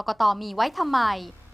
กกตมีไว้ทำไม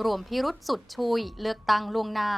รวมพิรุษสุดชุย เลือกตั้งล่วงหน้า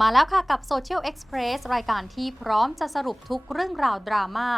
มาแล้วค่ะกับ Social Express รายการที่พร้อมจะสรุปทุกเรื่องราวดราม่า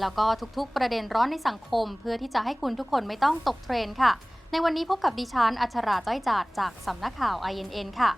แล้วก็ทุกๆ ประเด็นร้อนในสังคม เพื่อที่จะให้คุณทุกคนไม่ต้องตกเทรนค่ะ ในวันนี้พบกับดิฉันอัชราจ้อยจาดจากสำนักข่าว INN ค่ะ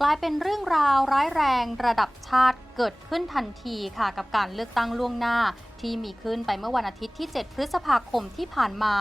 กลายเป็นเรื่องราวร้ายแรงระดับชาติเกิดขึ้นทันทีค่ะกับการเลือกตั้งล่วงหน้า ที่มีขึ้นไปเมื่อวันอาทิตย์ที่ 7 พฤษภาคมที่ผ่านมา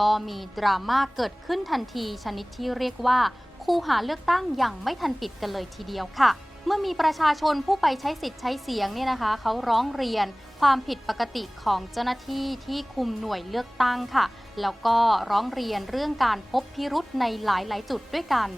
ก็มีดราม่าเกิดขึ้นทันทีชนิดที่เรียกว่าคูหาเลือกตั้งอย่างไม่ทันปิดกันเลยทีเดียวค่ะ เมื่อมีประชาชนผู้ไปใช้สิทธิ์ใช้เสียงเนี่ยนะคะ เขาร้องเรียนความผิดปกติของเจ้าหน้าที่ที่คุมหน่วยเลือกตั้งค่ะ แล้วก็ร้องเรียนเรื่องการพบพิรุษในหลาย ๆ จุดด้วยกัน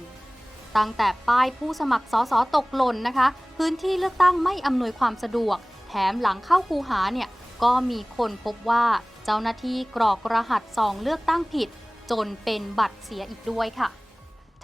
ตั้งแต่ป้ายผู้สมัครสสตกหล่นนะคะ พื้นที่เลือกตั้งไม่อำนวยความสะดวก แถมหลังเข้าคูหาเนี่ยก็มีคนพบว่า เจ้าหน้าที่กรอกรหัสซองเลือกตั้งผิด จนเป็นบัตรเสียอีกด้วยค่ะ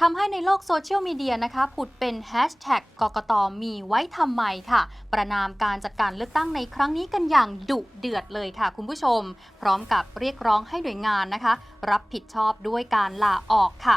ทำให้ในโลกโซเชียลมีเดียนะคะ ผุดเป็นแฮชแท็กกกตมีไว้ทำไมค่ะ ประนามการจัดการเลือกตั้งในครั้งนี้กันอย่างดุเดือดเลยค่ะคุณผู้ชม พร้อมกับเรียกร้องให้หน่วยงานนะคะ รับผิดชอบด้วยการลาออกค่ะ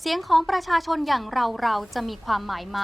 เสียงของประชาชนอย่างเราเราจะมีความหมายไหม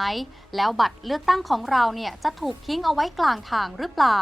แล้วบัตรเลือกตั้งของเราเนี่ยจะถูกทิ้งเอาไว้กลางทางหรือเปล่า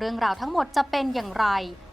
เรื่องราวทั้งหมดจะเป็นอย่างไร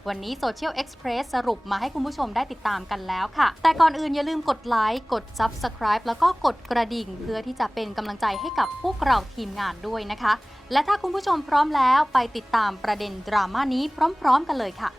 วันนี้ Social Express สรุปมาให้คุณผู้ชมได้ติดตามกันแล้วค่ะ แต่ก่อนอื่นอย่าลืมกดไลค์ กด Subscribe แล้วก็กดกระดิ่ง เพื่อที่จะเป็นกำลังใจให้กับพวกเราทีมงานด้วยนะคะ และถ้าคุณผู้ชมพร้อมแล้วไปติดตามประเด็นดราม่านี้พร้อม ๆ กันเลยค่ะ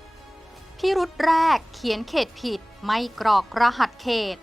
พิรุษแรกเขียนเขตผิด ไม่กรอกรหัสเขต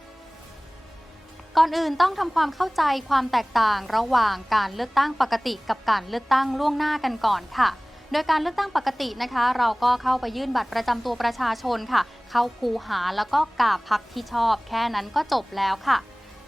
ก่อนอื่นต้องทำความเข้าใจความแตกต่างระหว่างการเลือกตั้งปกติกับการเลือกตั้งล่วงหน้ากันก่อนค่ะ โดยการเลือกตั้งปกตินะคะ เราก็เข้าไปยื่นบัตรประจำตัวประชาชนค่ะ เข้าคูหาแล้วก็กาพักที่ชอบ แค่นั้นก็จบแล้วค่ะ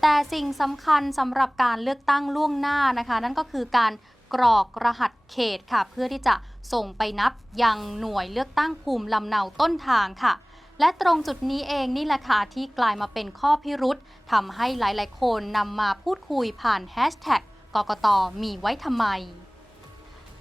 แต่สิ่งสำคัญสำหรับการเลือกตั้งล่วงหน้านะคะ นั่นก็คือการกรอกรหัสเขตค่ะ เพื่อที่จะส่งไปนับยังหน่วยเลือกตั้งภูมิลำเนาต้นทางค่ะ และตรงจุดนี้เองนี่แหละค่ะที่กลายมาเป็นข้อพิรุษทำให้หลายๆ คนนำมาพูดคุยผ่านแฮชแท็กกกตมีไว้ทำไม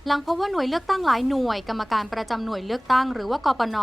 หลังพบว่าหน่วยเลือกตั้งหลายหน่วย กรรมการประจำหน่วยเลือกตั้งหรือว่ากปน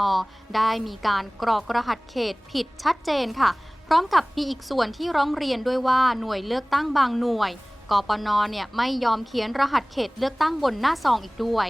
ได้มีการกรอกรหัสเขตผิดชัดเจนค่ะ พร้อมกับมีอีกส่วนที่ร้องเรียนด้วยว่าหน่วยเลือกตั้งบางหน่วย กปนเนี่ยไม่ยอมเขียนรหัสเขตเลือกตั้งบนหน้าซองอีกด้วย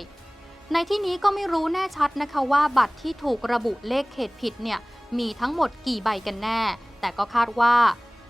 ในที่นี้ก็ไม่รู้แน่ชัดนะคะว่าบัตรที่ถูกระบุเลขเขตผิดเนี่ยมีทั้งหมดกี่ใบกันแน่ แต่ก็คาดว่า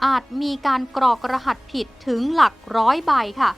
อาจมีการกรอกรหัสผิดถึงหลักร้อยใบค่ะ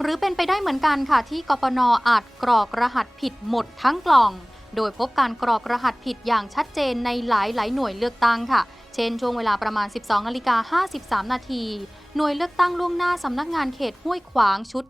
หรือเป็นไปได้เหมือนกันค่ะที่กปนอาจกรอกรหัสผิดหมดทั้งกล่อง โดยพบการกรอกรหัสผิดอย่างชัดเจนในหลายหลายหน่วยเลือกตั้งค่ะ เช่นช่วงเวลาประมาณ 12นาฬิกา53 นาทีหน่วยเลือกตั้งล่วงหน้าสำนักงานเขตห้วยขวางชุด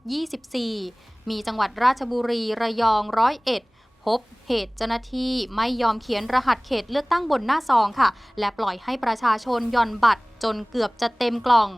24 มีจังหวัดราชบุรีระยองร้อยเอ็ดพบเหตุเจ้าหน้าที่ไม่ยอมเขียนรหัสเขตเลือกตั้งบนหน้าซองค่ะ และปล่อยให้ประชาชนย่อนบัตรจนเกือบจะเต็มกล่อง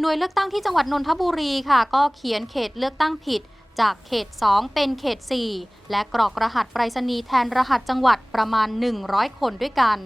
หน่วยเลือกตั้งที่จังหวัดนนทบุรีค่ะ ก็เขียนเขตเลือกตั้งผิด จากเขต 2 เป็นเขต 4 และกรอกรหัสไปรษณีย์แทนรหัสจังหวัดประมาณ 100 คนด้วยกัน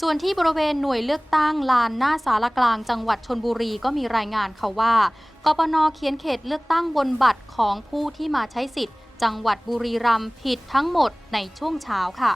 ส่วนที่บริเวณหน่วยเลือกตั้งลานหน้าสารกลางจังหวัดชนบุรีก็มีรายงานค่ะว่ากปนเขียนเขตเลือกตั้งบนบัตรของผู้ที่มาใช้สิทธิ์ จังหวัดบุรีรัมย์ผิดทั้งหมดในช่วงเช้าค่ะ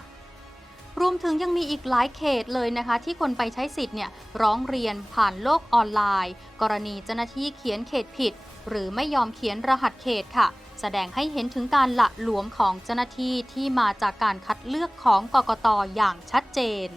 รวมถึงยังมีอีกหลายเขตเลยนะคะ ที่คนไปใช้สิทธิ์เนี่ยร้องเรียนผ่านโลกออนไลน์ กรณีเจ้าหน้าที่เขียนเขตผิด หรือไม่ยอมเขียนรหัสเขตค่ะ แสดงให้เห็นถึงการละหลวมของเจ้าหน้าที่ที่มาจากการคัดเลือกของกกตอย่างชัดเจน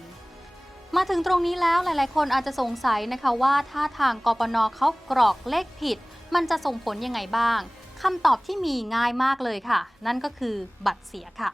มาถึงตรงนี้แล้วหลายๆ คนอาจจะสงสัยนะคะว่าถ้าทางกปนเขากรอกเลขผิด มันจะส่งผลยังไงบ้างคำตอบที่มีง่ายมากเลยค่ะ นั่นก็คือบัตรเสียค่ะ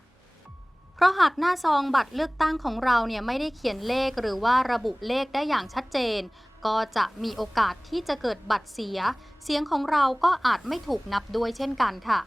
เพราะหากหน้าซองบัตรเลือกตั้งของเราเนี่ยไม่ได้เขียนเลขหรือว่าระบุเลขได้อย่างชัดเจน ก็จะมีโอกาสที่จะเกิดบัตรเสีย เสียงของเราก็อาจไม่ถูกนับด้วยเช่นกันค่ะ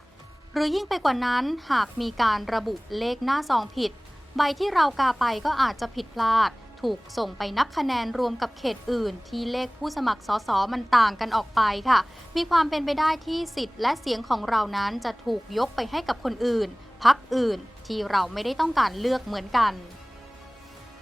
หรือยิ่งไปกว่านั้นหากมีการระบุเลขหน้าซองผิด ใบที่เรากาไปก็อาจจะผิดพลาด ถูกส่งไปนับคะแนนรวมกับเขตอื่น ที่เลขผู้สมัครสสมันต่างกันออกไปค่ะ มีความเป็นไปได้ที่สิทธิ์และเสียงของเรานั้นจะถูกยกไปให้กับคนอื่น พักอื่น ที่เราไม่ได้ต้องการเลือกเหมือนกัน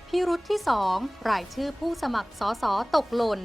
พิรุธที่ 2 รายชื่อผู้สมัครสสตกหล่น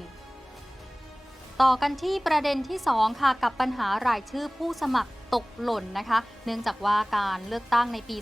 ต่อกันที่ประเด็นที่ 2 ค่ะ กับปัญหารายชื่อผู้สมัครตกหล่นนะคะ เนื่องจากว่าการเลือกตั้งในปี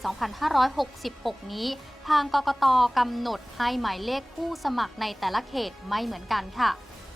2566 นี้ ทางกกตกำหนดให้หมายเลขผู้สมัครในแต่ละเขตไม่เหมือนกันค่ะ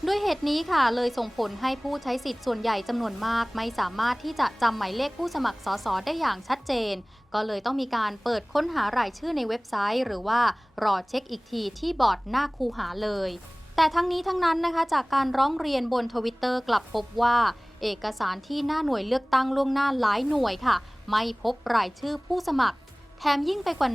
ด้วยเหตุนี้ค่ะ เลยส่งผลให้ผู้ใช้สิทธิ์ส่วนใหญ่จำนวนมาก ไม่สามารถที่จะจำหมายเลขผู้สมัครสสได้อย่างชัดเจน ก็เลยต้องมีการเปิดค้นหารายชื่อในเว็บไซต์ หรือว่ารอเช็คอีกทีที่บอร์ดหน้าคูหาเลย แต่ทั้งนี้ทั้งนั้นนะคะ จากการร้องเรียนบนทวิตเตอร์กลับพบว่า เอกสารที่หน้าหน่วยเลือกตั้งล่วงหน้าหลายหน่วยค่ะ ไม่พบรายชื่อผู้สมัคร แถมยิ่งไปกว่า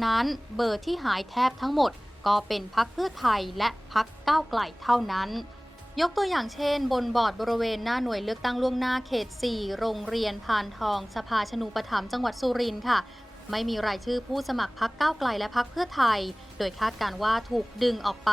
นั้น เบอร์ที่หายแทบทั้งหมด ก็เป็นพักเพื่อไทยและพักก้าวไกลเท่านั้น ยกตัวอย่างเช่น บนบอร์ดบริเวณหน้าหน่วยเลือกตั้งล่วงหน้าเขต 4 โรงเรียนพานทอง สภาชนูปถัมภ์จังหวัดสุรินทร์ค่ะ ไม่มีรายชื่อผู้สมัครพักก้าวไกลและพักเพื่อไทย โดยคาดการณ์ว่าถูกดึงออกไป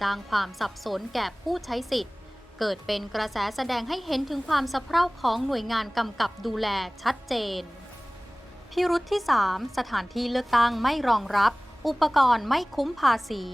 สร้างความสับสนแก่ผู้ใช้สิทธิ์ เกิดเป็นกระแสแสดงให้เห็นถึงความสะเพร่าของหน่วยงานกำกับดูแลชัดเจน พิรุธที่ 3 สถานที่เลือกตั้งไม่รองรับ อุปกรณ์ไม่คุ้มภาษี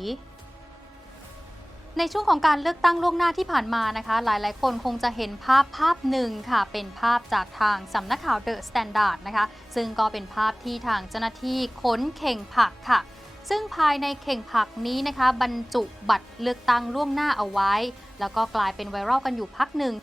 ในช่วงของการเลือกตั้งล่วงหน้าที่ผ่านมานะคะ หลายๆ คนคงจะเห็นภาพภาพหนึ่งค่ะ เป็นภาพจากทางสำนักข่าวเดอะสแตนดาร์ดนะคะ ซึ่งก็เป็นภาพที่ทางเจ้าหน้าที่ค้นเข่งผักค่ะ ซึ่งภายในเข่งผักนี้นะคะ บรรจุบัตรเลือกตั้งล่วงหน้าเอาไว้ แล้วก็กลายเป็นไวรัลกันอยู่พักหนึ่ง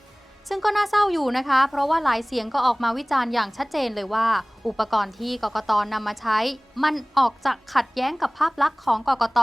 ซึ่งก็น่าเศร้าอยู่นะคะ เพราะว่าหลายเสียงก็ออกมาวิจารณ์อย่างชัดเจนเลยว่า อุปกรณ์ที่กกตนำมาใช้ มันออกจากขัดแย้งกับภาพลักษณ์ของกกต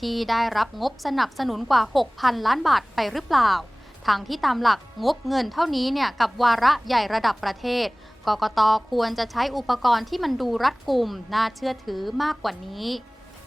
ที่ได้รับงบสนับสนุนกว่า 6,000 ล้านบาทไปหรือเปล่า ทางที่ตามหลักงบเงินเท่านี้เนี่ยกับวาระใหญ่ระดับประเทศ กกตควรจะใช้อุปกรณ์ที่มันดูรัดกุม น่าเชื่อถือมากกว่านี้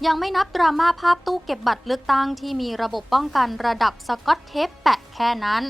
ยังไม่นับดราม่าภาพตู้เก็บบัตรเลือกตั้งที่มีระบบป้องกันระดับสกอตเทปแปะแค่นั้น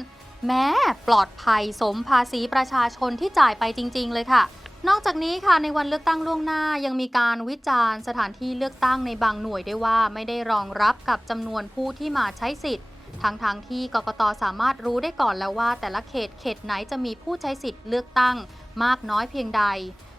แม้ปลอดภัยสมภาษีประชาชนที่จ่ายไปจริง ๆ เลยค่ะ นอกจากนี้ค่ะในวันเลือกตั้งล่วงหน้ายังมีการวิจารณ์สถานที่เลือกตั้งในบางหน่วยได้ว่าไม่ได้รองรับกับจำนวนผู้ที่มาใช้สิทธิ์ทั้งทางๆที่กกตสามารถรู้ได้ก่อนแล้วว่า แต่ละเขตเขตไหนจะมีผู้ใช้สิทธิ์เลือกตั้ง มากน้อยเพียงใด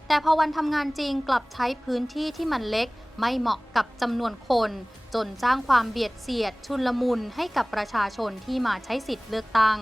แต่พอวันทำงานจริงกลับใช้พื้นที่ที่มันเล็ก ไม่เหมาะกับจำนวนคน จนสร้างความเบียดเสียด ชุนลมุนให้กับประชาชนที่มาใช้สิทธิ์เลือกตั้ง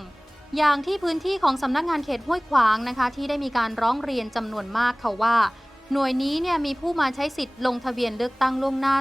อย่างที่พื้นที่ของสำนักงานเขตห้วยขวางนะคะ ที่ได้มีการร้องเรียนจำนวนมากค่ะว่า หน่วยนี้เนี่ยมีผู้มาใช้สิทธิ์ลงทะเบียนเลือกตั้งล่วงหน้า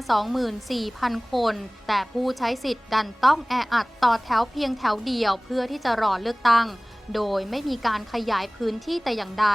24,000 คน แต่ผู้ใช้สิทธิ์ดันต้องแออัดต่อแถวเพียงแถวเดียวเพื่อที่จะรอเลือกตั้ง โดยไม่มีการขยายพื้นที่แต่อย่างใด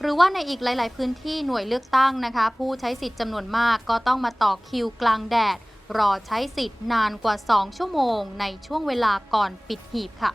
หรือว่าในอีกหลาย ๆ พื้นที่หน่วยเลือกตั้งนะคะ ผู้ใช้สิทธิ์จำนวนมากก็ต้องมาต่อคิวกลางแดด รอใช้สิทธิ์นานกว่า 2 ชั่วโมง ในช่วงเวลาก่อนปิดหีบค่ะ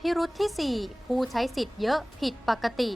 พิรุธที่ 4 ผู้ใช้สิทธิ์เยอะผิดปกติ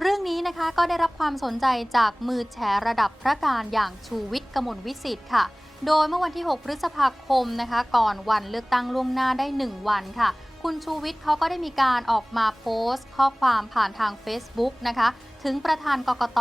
เรื่องนี้นะคะก็ได้รับความสนใจจากมือแฉระดับพระการอย่างชูวิทย์กมลวิสิทธิ์ค่ะ โดยเมื่อวันที่ 6 พฤษภาคมนะคะ ก่อนวันเลือกตั้งล่วงหน้าได้ 1 วันค่ะ คุณชูวิทย์เขาก็ได้มีการออกมาโพสต์ ข้อความผ่านทาง Facebook นะคะ ถึงประธานกกต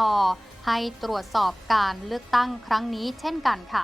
ให้ตรวจสอบการเลือกตั้งครั้งนี้เช่นกันค่ะ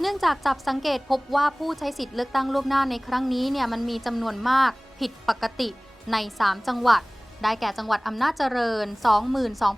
เนื่องจากจับสังเกตพบว่าผู้ใช้สิทธิ์เลือกตั้งล่วงหน้าในครั้งนี้เนี่ยมันมีจำนวนมากผิดปกติใน 3 จังหวัด ได้แก่จังหวัดอำนาจเจริญ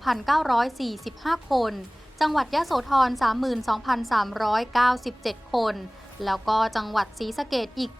22,945 คน จังหวัดยะโสธร 32,397 คน แล้วก็จังหวัดศรีสะเกดอีก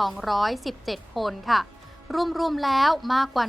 76,217 คนค่ะ รวมๆแล้วมากกว่า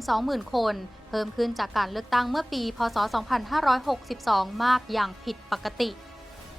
120,000 คน เพิ่มขึ้นจากการเลือกตั้งเมื่อปี พศ 2562 มากอย่างผิดปกติ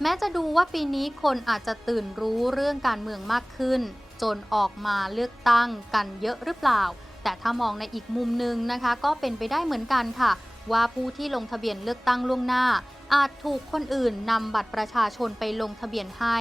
แม้จะดูว่าปีนี้คนอาจจะตื่นรู้เรื่องการเมืองมากขึ้น จนออกมาเลือกตั้งกันเยอะหรือเปล่า แต่ถ้ามองในอีกมุมหนึ่งนะคะ ก็เป็นไปได้เหมือนกันค่ะ ว่าผู้ที่ลงทะเบียนเลือกตั้งล่วงหน้า อาจถูกคนอื่นนำบัตรประชาชนไปลงทะเบียนให้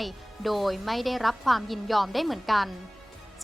โดยไม่ได้รับความยินยอมได้เหมือนกัน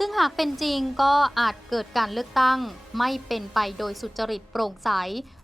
ซึ่งหากเป็นจริงก็อาจเกิดการเลือกตั้ง ไม่เป็นไปโดยสุจริตโปร่งใส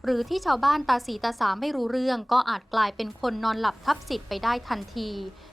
หรือที่ชาวบ้านตาสีตาสาไม่รู้เรื่อง ก็อาจกลายเป็นคนนอนหลับทับสิทธิ์ไปได้ทันที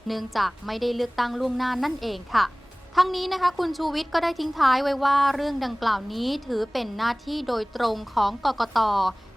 เนื่องจากไม่ได้เลือกตั้งล่วงหน้านั่นเองค่ะทั้งนี้นะคะคุณชูวิทย์ก็ได้ทิ้งท้ายไว้ว่าเรื่องดังกล่าวนี้ถือเป็นหน้าที่โดยตรงของกกต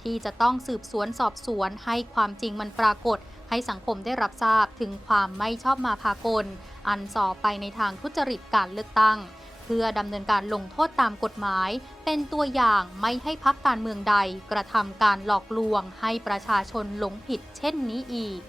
ที่จะต้องสืบสวนสอบสวนให้ความจริงมันปรากฏ ให้สังคมได้รับทราบถึงความไม่ชอบมาพากล อันส่อไปในทางทุจริตการเลือกตั้ง เพื่อดำเนินการลงโทษตามกฎหมาย เป็นตัวอย่างไม่ให้พักการเมืองใดกระทำการหลอกลวงให้ประชาชนหลงผิดเช่นนี้อีก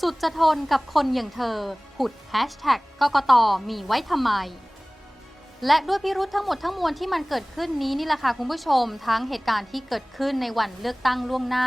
สุดจะทนกับคนอย่างเธอผุดแฮชแท็กกกตมีไว้ทำไมและด้วยพิรุธทั้งหมดทั้งมวลที่มันเกิดขึ้นนี้นี่แหละค่ะคุณผู้ชม ทั้งเหตุการณ์ที่เกิดขึ้นในวันเลือกตั้งล่วงหน้า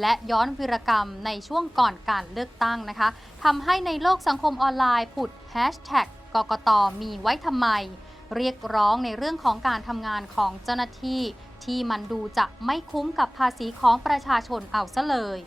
และย้อนวีรกรรมในช่วงก่อนการเลือกตั้งนะคะทำให้ในโลกสังคมออนไลน์ผุดแฮชแท็ก กกตมีไว้ทำไม เรียกร้องในเรื่องของการทำงานของเจ้าหน้าที่ ที่มันดูจะไม่คุ้มกับภาษีของประชาชนเอาซะเลย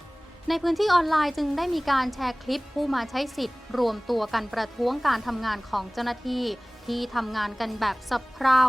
ในพื้นที่ออนไลน์จึงได้มีการแชร์คลิปผู้มาใช้สิทธิ์ รวมตัวกันประท้วงการทำงานของเจ้าหน้าที่ ที่ทำงานกันแบบสับเพร่า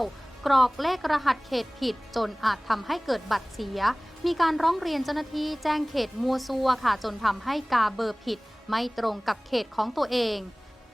กรอกเลขรหัสเขตผิดจนอาจทำให้เกิดบัตรเสีย มีการร้องเรียนเจ้าหน้าที่แจ้งเขตมัวซัวค่ะ จนทำให้กาเบอร์ผิด ไม่ตรงกับเขตของตัวเอง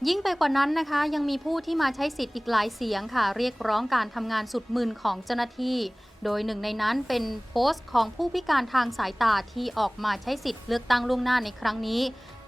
ยิ่งไปกว่านั้นนะคะ ยังมีผู้ที่มาใช้สิทธิ์อีกหลายเสียงค่ะ เรียกร้องการทำงานสุดมืนของเจ้าหน้าที่ โดยหนึ่งในนั้นเป็นโพสต์ของผู้พิการทางสายตาที่ออกมาใช้สิทธิ์เลือกตั้งล่วงหน้าในครั้งนี้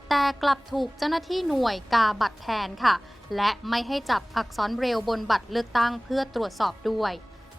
แต่กลับถูกเจ้าหน้าที่หน่วยกาบัตรแทนค่ะ และไม่ให้จับอักษรเบรลบนบัตรเลือกตั้งเพื่อตรวจสอบด้วย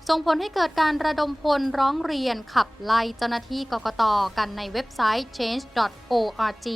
ส่งผลให้เกิดการระดมพลร้องเรียนขับไล่เจ้าหน้าที่กกตกันในเว็บไซต์ change.org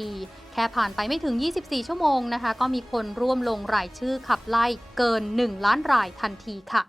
แค่ผ่านไปไม่ถึง 24 ชั่วโมงนะคะ ก็มีคนร่วมลงรายชื่อขับไล่เกิน 1 ล้านรายทันทีค่ะ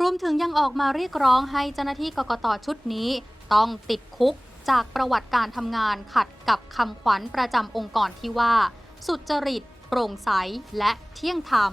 รวมถึงยังออกมาเรียกร้องให้เจ้าหน้าที่กกตชุดนี้ ต้องติดคุกจากประวัติการทำงานขัดกับคำขวัญประจำองค์กรที่ว่า สุจริต โปร่งใส และเที่ยงธรรม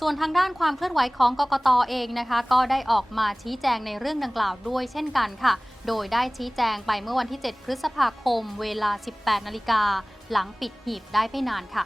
ส่วนทางด้านความเคลื่อนไหวของกกตเองนะคะ ก็ได้ออกมาชี้แจงในเรื่องดังกล่าวด้วยเช่นกันค่ะ โดยได้ชี้แจงไปเมื่อวันที่ 7 พฤษภาคม เวลา 18 นาฬิกา หลังปิดหีบได้ไม่นานค่ะ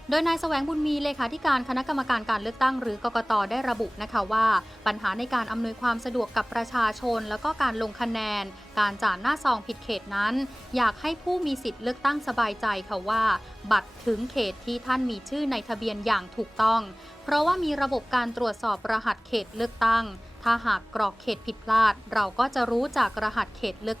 โดยนายแสวงบุญมีเลขาธิการคณะกรรมการการเลือกตั้งหรือกกตได้ระบุนะคะว่า ปัญหาในการอำนวยความสะดวกกับประชาชน แล้วก็การลงคะแนน การจ่าหน้าซองผิดเขตนั้น อยากให้ผู้มีสิทธิ์เลือกตั้งสบายใจค่ะว่า บัตรถึงเขตที่ท่านมีชื่อในทะเบียนอย่างถูกต้อง เพราะว่ามีระบบการตรวจสอบรหัสเขตเลือกตั้ง ถ้าหากกรอกเขตผิดพลาด เราก็จะรู้จากรหัสเขตเลือก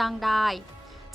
ตั้งได้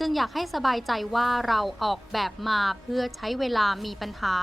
จึงอยากให้สบายใจว่าเราออกแบบมาเพื่อใช้เวลามีปัญหา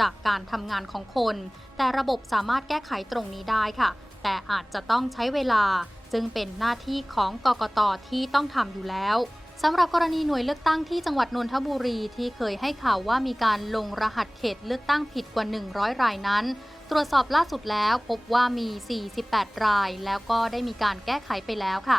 จากการทำงานของคน แต่ระบบสามารถแก้ไขตรงนี้ได้ค่ะ แต่อาจจะต้องใช้เวลา จึงเป็นหน้าที่ของกกตที่ต้องทำอยู่แล้วสำหรับกรณีหน่วยเลือกตั้งที่จังหวัดนนทบุรีที่เคยให้ข่าวว่ามีการลงรหัสเขตเลือกตั้งผิดกว่า 100 รายนั้น ตรวจสอบล่าสุดแล้วพบว่ามี 48 ราย แล้วก็ได้มีการแก้ไขไปแล้วค่ะ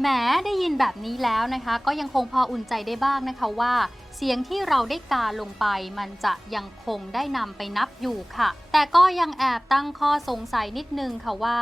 แหมได้ยินแบบนี้แล้วนะคะ ก็ยังคงพออุ่นใจได้บ้างนะคะว่า เสียงที่เราได้กาลงไปมันจะยังคงได้นำไปนับอยู่ค่ะ แต่ก็ยังแอบตั้งข้อสงสัยนิดนึงค่ะว่า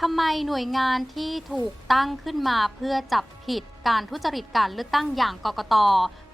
ทำไมหน่วยงานที่ถูกตั้งขึ้นมาเพื่อจับผิดการทุจริตการเลือกตั้งอย่างกกต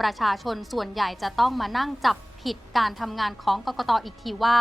ประชาชนส่วนใหญ่จะต้องมานั่งจับผิดการทำงานของกกตอีกทีว่า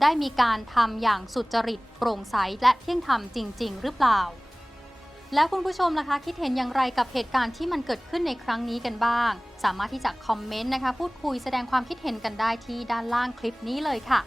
ได้มีการทำอย่างสุจริตโปร่งใสและเที่ยงธรรมจริง ๆ หรือเปล่า แล้วคุณผู้ชมล่ะคะ คิดเห็นอย่างไรกับเหตุการณ์ที่มันเกิดขึ้นในครั้งนี้กันบ้าง สามารถที่จะคอมเมนต์นะคะ พูดคุยแสดงความคิดเห็นกันได้ที่ด้านล่างคลิปนี้เลยค่ะ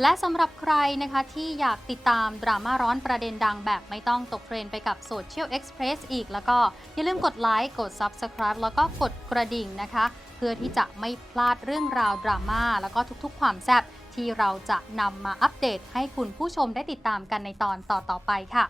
และสำหรับใครนะคะที่อยากติดตามดราม่าร้อนประเด็นดังแบบไม่ต้องตกเทรนไปกับโซเชียลเอ็กซ์เพรสอีก แล้วก็อย่าลืมกดไลค์กด Subscribe แล้วก็กดกระดิ่งนะคะ เพื่อที่จะไม่พลาดเรื่องราวดราม่าแล้วก็ทุกๆ ความแซ่บที่เราจะนำมาอัปเดตให้คุณผู้ชมได้ติดตามกันในตอนต่อๆไปค่ะ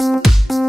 Música